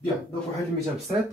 bien donc واحد المثال بسيط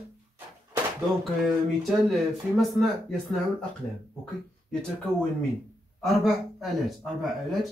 donc مثال في مصنع يصنع الأقلام أوكي يتكون من أربع آلات أربع آلات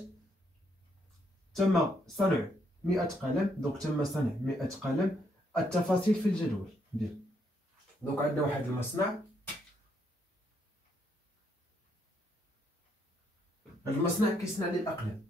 تم صنع مئة قلم donc تم صنع مئة قلم التفاصيل في الجدول bien donc عندنا واحد المصنع المصنع كيصنع لي الأقلام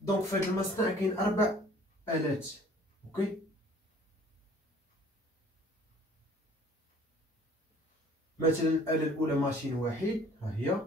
donc في هاد المصنع كاين أربع آلات okay مثلا الآلة الأولى machine واحد ها هي.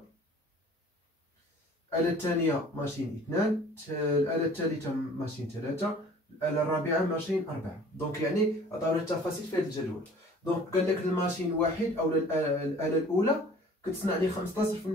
الآلة الثانية machine اثنان الآلة الثالثة machine ثلاثة الآلة الرابعة machine أربعة. donc يعني عطاونا التفاصيل في هذا الجدول. donc قال لك ال machine واحد أو الآلة الأولى كتصنع لي 15%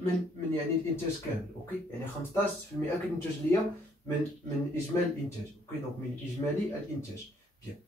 من من يعني الإنتاج كامل okay؟ يعني 15% كتنتج ليا من من إجمالي الإنتاج okay؟ donc من إجمالي الإنتاج. bien.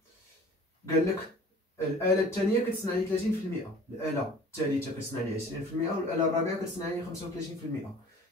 قال لك الآلة الثانية كتصنع لي 30% الآلة الثالثة كتصنع لي 20% والآلة الرابعة كتصنع لي 35%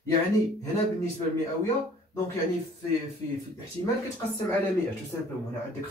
يعني هنا بالنسبة للمئوية donc يعني في في في الاحتمال كتقسم على 100 tout simplement هنا عندك 15%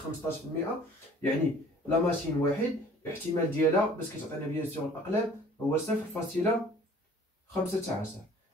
يعني la machine واحد الاحتمال ديالها باش كتعطينا bien sûr الأقلام هو 0.15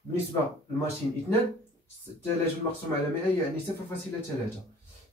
بالنسبة لل machine اثنان 3 مقسوم على 100 يعني 0.3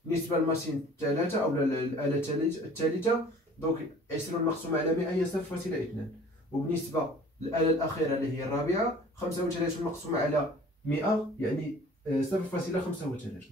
بالنسبة لل machine ثلاثة أو الآلة الثالثة donc 20 مقسوم على 100 هي 0.2 وبالنسبة للآلة الأخيرة اللي هي الرابعة 35 مقسوم على 100 يعني 0.35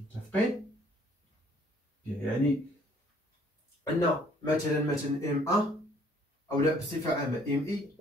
متفقين؟ يعني عندنا مثلا مثلا إم أ أو لا بصفة عامة إم اي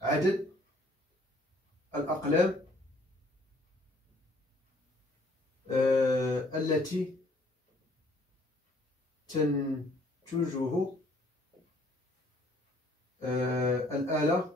عدد الأقلام آه التي تنتجه آه الآلة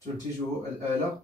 تنتجه الآلة.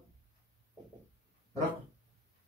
رقم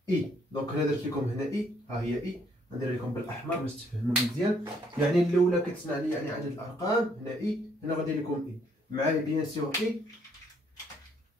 إي donc أنا درت لكم هنا إي ها هي إي ندير لكم بالأحمر باش تفهموا مزيان. يعني الأولى كتصنع لي يعني عدد الأرقام. هنا إي هنا غادي لكم إي معايا bien sûr إي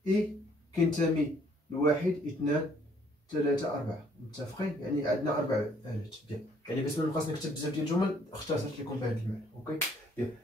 إي كينتمي لواحد اثنان ثلاثة أربعة. متفقين؟ يعني عندنا أربع آلات. يعني باش ما نبقاش نكتب بزاف ديال الجمل اختصرت لكم بهذا المعنى. OK؟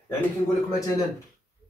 يعني كنقول لك مثلا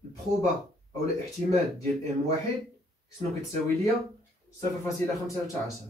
ال proba أو الاحتمال ديال M واحد شنو كتساوي ليا صفر فاصلة خمسة عشر.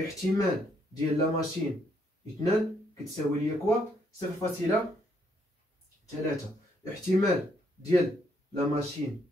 احتمال ديال لا ماشين اثنان كتساوي ليا كوا صفر فاصلة ثلاثة احتمال ديال لا ماشين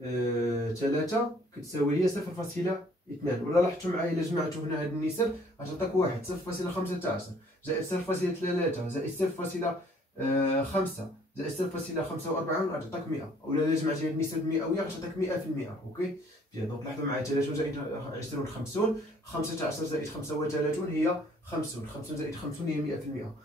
آه ثلاثة كتساوي ليا صفر فاصلة اثنان. ولا لاحظتوا معايا إلا جمعتو هنا هاد النسب غتعطيك واحد صفر فاصلة خمسة عشر. زائد صفر فاصلة ثلاثة زائد صفر فاصلة آه خمسة. زائد صفر فاصلة خمسة وأربعون غتعطيك مئة. ولا إلا جمعتي هاد النسب المئوية غتعطيك مئة في المئة أوكي؟ bien donc لاحظوا معايا ثلاثون زائد عشرون خمسون خمسة عشر زائد خمسة وثلاثون هي خمسون. خمسون زائد خمسون هي مئة في المئة.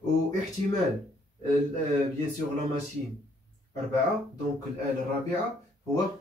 واحتمال bien sûr la machine أربعة donc الآلة الرابعة هو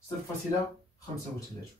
صفر فاصلة خمسة وثلاثون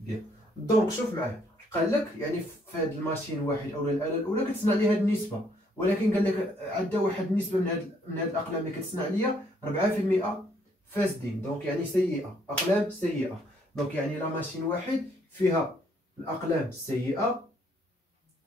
bien. donc شوف معايا قال لك يعني في هاد ال machine واحد أو الآلة الأولى كتصنع لي هاد النسبة. ولكن قال لك عندها واحد النسبة من هاد من هاد الأقلام اللي كتصنع ليا 4% فاسدين donc يعني سيئة أقلام سيئة. donc يعني la machine واحد فيها الأقلام السيئه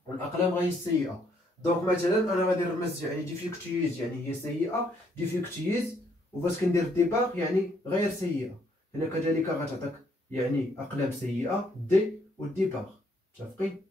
والأقلام غير السيئه donc مثلا أنا غادي نرمز يعني défectueuses يعني هي سيئة défectueuses وفاش كندير D barre يعني غير سيئة. هنا كذلك غتعطيك يعني أقلام سيئة D وال D barre متفقين؟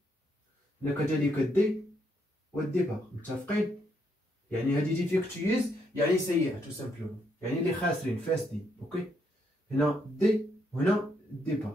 هنا كذلك D وال D barre متفقين؟ يعني هذه défectueuses يعني سيئة tout simplement. يعني اللي خاسرين فاسدين OK؟ هنا D وهنا D barre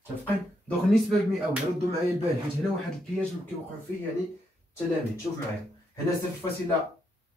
متفقين؟ donc النسبة المئويه ردوا معايا البال. حيت هنا واحد ال piège كيوقعوا فيه يعني التلاميذ شوف معايا. هنا صفر فاصلة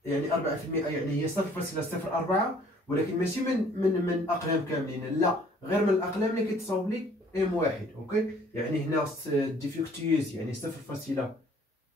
يعني 4% يعني هي صفر فاصلة صفر أربعة ولكن ماشي من من من أقلام كاملين. لا غير من الأقلام اللي كيتصاوب لي M واحد OK؟ يعني هنا défectueuses يعني صفر فاصلة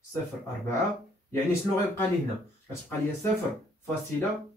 صفر أربعة. يعني شنو غيبقى لي هنا؟ غتبقى لي صفر فاصلة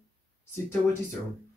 ستة وتسعون.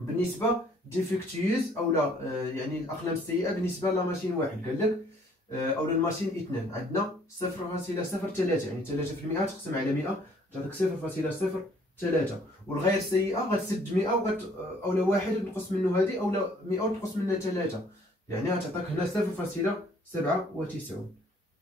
بالنسبة défectueuses أو لا آه، يعني الأقلام السيئة بالنسبة ل machine واحد. قال لك آه، أو ال machine اثنان. عندنا صفر فاصلة صفر ثلاثة. يعني ثلاثة في المئة تقسم على مئة. تعطيك صفر فاصلة صفر ثلاثة. والغير سيئة غتسد مئة وغت أولا واحد تنقص منه هادي أولا مئة وتنقص منها ثلاثة. يعني غتعطيك هنا صفر فاصلة سبعة وتسعون.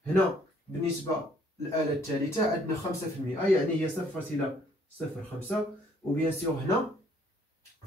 هنا بالنسبة الآلة الثالثة عندنا 5% يعني هي 0.05 و bien sûr هنا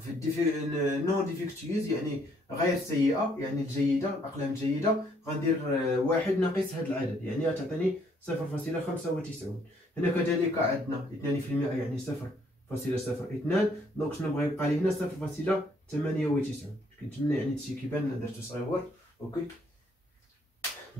في ال défec non défectueuses يعني غير سيئة يعني الجيده الاقلام الجيده غندير واحد ناقص هذا العدد. يعني غتعطيني 0.95 هنا كذلك عندنا 2% يعني 0.02 دونك شنو بغى يبقى لي هنا 0.98 كنتمنى يعني هادشي كيبان درتو صغيور OK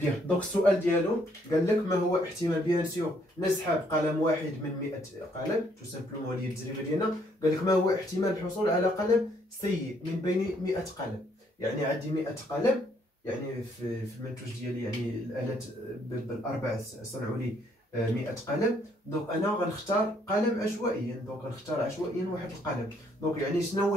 bien donc السؤال ديالو قال لك ما هو احتمال bien sûr نسحب قلم واحد من 100 قلم tout simplement هي التجربه ديالنا قال لك ما هو احتمال الحصول على قلم سيء من بين 100 قلم؟ يعني عندي 100 قلم يعني في, المنتوج ديالي يعني الآلات بالأربع صنعوا لي 100 قلم. donc أنا غنختار قلم عشوائيا. donc غنختار عشوائيا واحد القلم. donc يعني شنو هو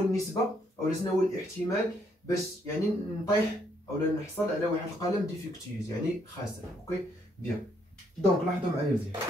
النسبة أو شنو هو الاحتمال؟ باش يعني نطيح أو نحصل على واحد القلم défectueuse يعني خاسر. OK؟ bien. donc لاحظوا معايا مزيان.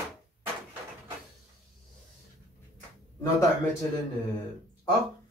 نضع مثلا ا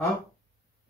ا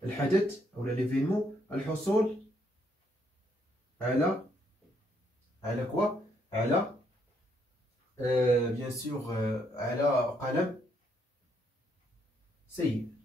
الحدث أو l'événement الحصول على على quoi على آه bien آه على قلم سيء.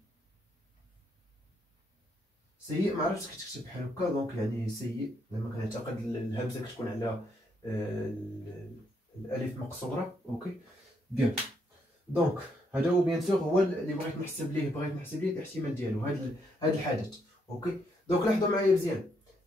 سيء ما عرفتش كتكتب بحال هكا donc يعني سيء. لما كنعتقد الهمزة كتكون على آه الألف مقصورة. OK. bien donc هذا هو bien sûr هو اللي بغيت نحسب ليه بغيت نحسب ليه الاحتمال ديالو. هذا هذا الحدث OK. donc لاحظوا معايا مزيان.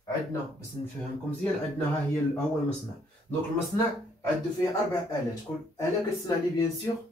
عندنا باش نفهمكم مزيان عندنا ها هي هو المصنع. donc المصنع عنده فيه أربع آلات. كل آلة كتصنع لي bien sûr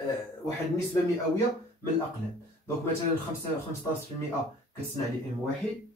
آه واحد النسبة مئوية من الأقلام. donc مثلا 15% كتصنع لي M واحد.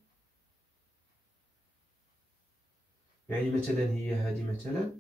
يعني مثلا هي هذه مثلا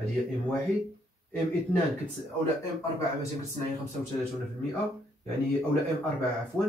هذه M واحد. M اثنان كتس... اولا M أربعة مثلا كتصنع لي خمسة وثلاثون في المئة. يعني اولا M أربعة عفوا.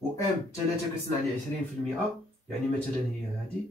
و M ثلاثة كتصنع لي عشرين في المئة. يعني مثلا هي هذه.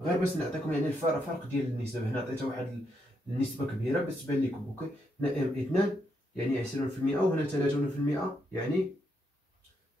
غير باش نعطيكم يعني الفرق ديال النسب هنا عطيتها واحد النسبة كبيرة باش تبان لكم OK؟ هنا M اثنان يعني عشرون في المئة وهنا ثلاثون في المئة. يعني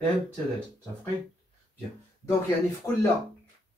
M ثلاثة متفقين bien. donc يعني في كل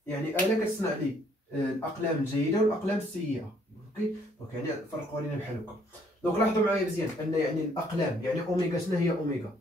يعني آلة كتصنع لي آه، الأقلام الجيدة والأقلام السيئة. OK؟ donc يعني فرقوا لنا بحال هكا. donc لاحظوا معايا مزيان أن يعني الأقلام يعني أوميغا شنو هي أوميغا؟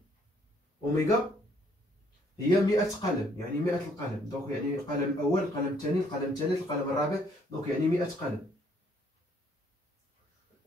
أوميغا هي 100 قلم يعني 100 القلم. donc يعني القلم الأول القلم الثاني القلم الثالث القلم الرابع. donc يعني 100 قلم.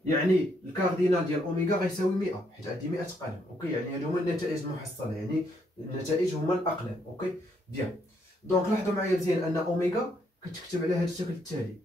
يعني الكاردينال ديال أوميغا غيساوي 100 حيت عندي 100 قلم. OK؟ يعني هادو هما النتائج المحصلة. يعني النتائج هما الأقلام OK؟ bien donc لاحظوا معايا مزيان أن أوميغا كتكتب على هذا الشكل التالي.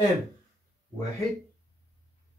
ام واحد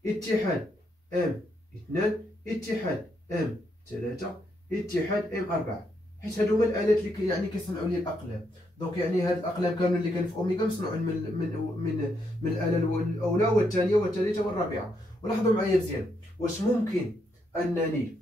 اتحاد ام اثنان اتحاد ام ثلاثة اتحاد ام أربعة. حيت هادو هما الآلات اللي يعني كيصنعوا لي الأقلام. donc يعني هاد الأقلام كامل اللي كانوا في أوميغا مصنوعين من من من من الآلة الأولى والثانية والثالثة والرابعة. ولاحظوا معايا مزيان. واش ممكن أنني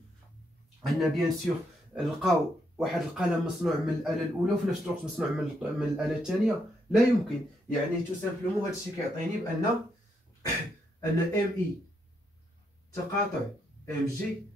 أن bien sûr نلقاو واحد القلم مصنوع من الآلة الأولى وفي نفس الوقت مصنوع من من الآلة الثانية. لا يمكن. يعني tout simplement هادشي كيعطيني بأن أن ام i تقاطع ام j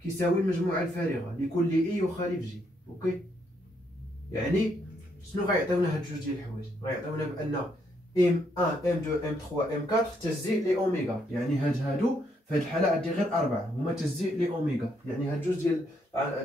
كيساوي المجموعة الفارغة. لكل i يخالف j OK؟ يعني شنو غيعطيونا هاد جوج ديال الحوايج؟ غيعطيونا بأن ام 1 ام 2 ام 3 ام 4 تجزئ لاوميغا يعني هاد هادو في هاد الحاله عندي غير أربعة هما تجزئ لاوميغا يعني هاد جوج ديال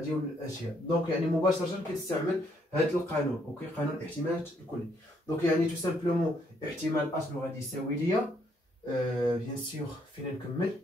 ديال الأشياء. donc يعني مباشرة كتستعمل هاد القانون OK؟ قانون الاحتمالات الكلي. دونك يعني تو سامبلومون احتمال اصله غادي يساوي ليا بيان سور فينا نكمل.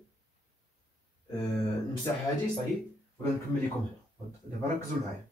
آه نمسح هادي صاي ولا نكمل لكم؟ هنا دابا ركزوا معايا.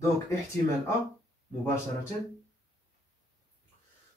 دونك احتمال أ مباشرة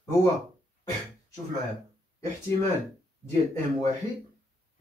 هو شوف معايا. احتمال ديال ام واحد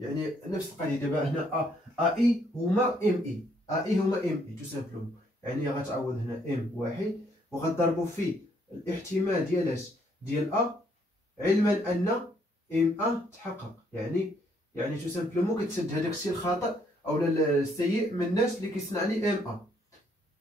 يعني نفس القضية. دابا هنا ا ا اي هما ام اي ا اي هما ام اي تو سامبلومون يعني غتعوض هنا ام واحد وغضربوا في الاحتمال ديال اش؟ ديال ا علما أن ام ان تحقق. يعني يعني تو سامبلومون كتسد هذاك الشيء الخاطئ أو السيء من الناس اللي كيصنع لي ام ان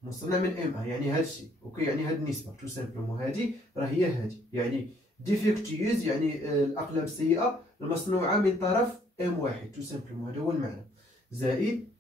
مصنع من ام ان يعني هذا الشيء. أوكي يعني هذه النسبة. تو سامبلومون هذه راه هي هذه يعني ديفيكتيوز يعني آه، الأقلام السيئة المصنوعة من طرف ام واحد تو سامبلومون هذا هو المعنى. زائد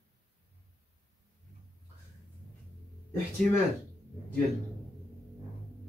احتمال ديال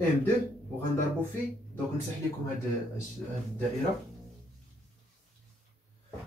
ام 2 وغنضربو في. donc نمسح لكم هاد الدائرة.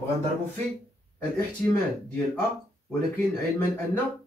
وغنضربوا في الاحتمال ديال A ولكن علما أن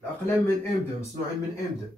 الأقلام من M deux مصنوعين من M deux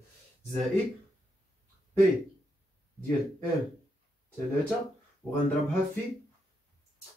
زائد P ديال ام ثلاثة وغنضربها في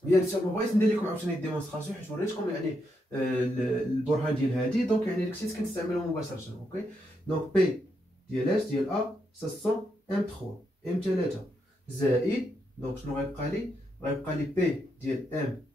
bien sûr مبغيتش ندير لكم عاوتاني démonstration حيت وريتكم يعني آه، البرهان ديال هادي. donc يعني داكشي كنستعملو مباشرة OK؟ donc P ديال اش ديال A sachant ام 3 ام 3 زائد donc شنو غيبقى لي؟ غيبقى لي P ديال ام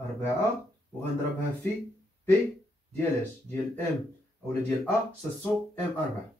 4 وغنضربها في P ديال اش ديال ام أولا ديال A sachant ام 4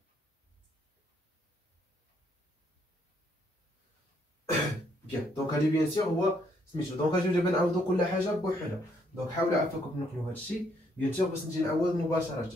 bien. donc هادي bien sûr هو سميتو donc غادي دابا نعاودو كل حاجة بوحدها. donc حاولوا عفاكم تنقلوا هادشي. sûr باش نجي نعوض مباشرة.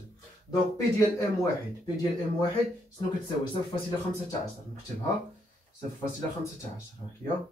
donc P ديال ام واحد. P ديال ام واحد شنو كتساوي؟ صفر فاصلة خمسة عشر. نكتبها. صفر فاصلة خمسة عشر. ها هي.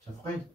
متفقين؟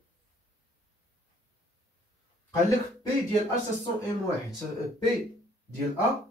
قال لك P ديال A sachant ام واحد. P ديال A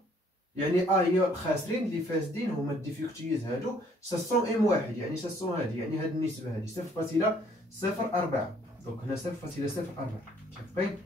يعني A هي الخاسرين اللي فاسدين هما ال défectueuses هادو. sachant إم واحد يعني sachant هادي يعني هاد النسبة هادي. صفر فاصلة صفر أربعة. donc هنا صفر فاصلة صفر أربعة. متفقين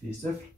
في صفر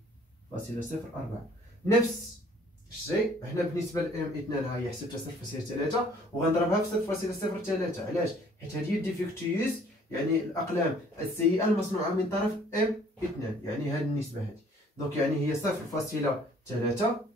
فاصلة صفر أربعة. نفس الشيء هنا بالنسبة لام إثنان ها هي حسبتها صفر فاصلة ثلاثة وغنضربها في صفر فاصلة صفر ثلاثة. علاش؟ حيت هادي ال défectueuses يعني الأقلام السيئة المصنوعة من طرف إم إثنان يعني هاد النسبة هادي. donc يعني هي صفر فاصلة ثلاثة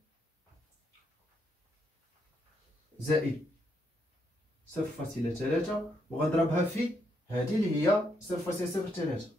زائد صفر فاصلة ثلاثة وغنضربها في هذه اللي هي صفر فاصلة صفر ثلاثة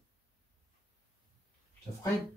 متفقين؟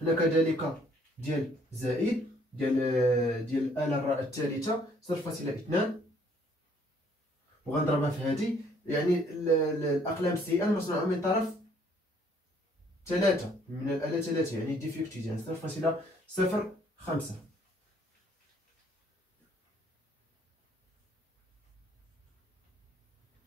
هنا كذلك ديال زائد ديال ديال الآلة الثالثة صفر فاصلة اثنان. وغنضربها في هذه. يعني الأقلام السيئة المصنوعة من طرف ثلاثة من الآلة ثلاثة يعني ديفيكتيز يعني صفر فاصلة صفر خمسة.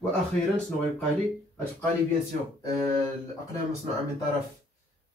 وأخيرا شنو غيبقى لي؟ غتبقى لي bien sûr آه الأقلام المصنوعه من طرف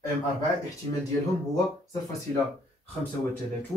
ام 4 الاحتمال ديالهم هو 0.35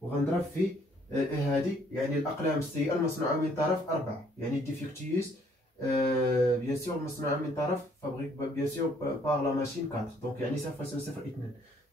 وغنضرب في آه هذه يعني الأقلام السيئة المصنوعة من طرف 4 يعني défectueuses bien sûr مصنوعه من طرف fabriquées bien sûr par la machine 4 donc يعني 0.02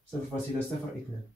0.02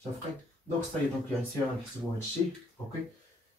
صافي donc ça y est donc يعني سير نحسبوا هادشي OK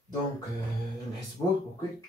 donc نحسبوه OK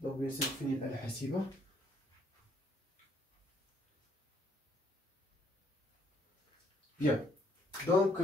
donc bien sûr فيني الآلة الحاسبة bien donc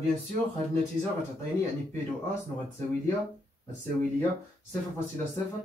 bien sûr هاد النتيجة غتعطيني يعني P de A شنو غتساوي ليا. غتساوي ليا صفر فاصلة صفر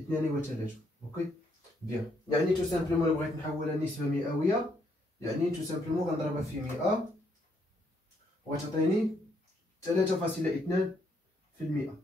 اثنان وثلاثون OK؟ bien. يعني tout simplement بغيت نحولها نسبة مئوية يعني tout simplement غنضربها في مئة وغتعطيني ثلاثة فاصلة اثنان في المئة.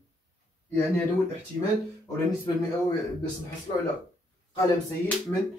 يعني هذا هو الاحتمال ولا النسبة المئوية باش نحصلو على قلم سيء من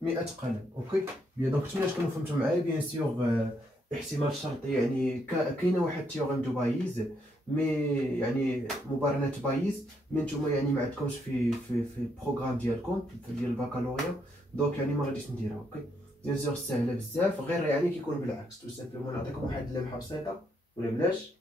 مئة قلم. OK؟ bien. donc نتمنى تكونوا فهمتوا معايا؟ bien sûr احتمال شرطي. يعني كاينة واحد théorème de Bayes mais يعني مقارنه Bayes mais نتوما يعني ما عندكمش في في في ال programme ديالكم ديال الباكالوريا. donc يعني ما غاديش نديرها OK؟ sûr سهله بزاف غير يعني كيكون بالعكس. tout simplement نعطيكم واحد اللمحه بسيطه ولا بلاش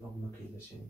donc ما كايناش يعني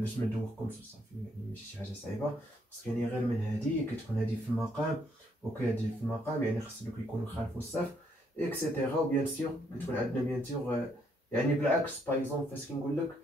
باش ما ندوخكمش صافي يعني ماشي شي حاجة صعيبه خصك يعني غير من هادي كتكون هادي في المقام وكهادي في المقام يعني خص دوك يكونوا خالفوا الصف et cetera و bien sûr كتكون عندنا bien sûr يعني بالعكس par exemple فاش كنقول لك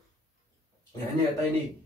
يعني عطيني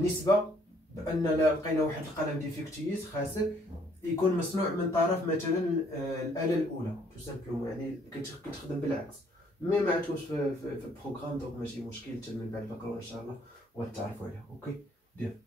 نسبه بان لقينا واحد القلم défectueux خاسر يكون مصنوع من طرف مثلا الاله الاولى tout simplement يعني كتخدم بالعكس mais ما عندكمش في, في, ال programme donc ماشي مشكل حتى من بعد البكالوريا ان شاء الله وتعرفوا عليها OK bien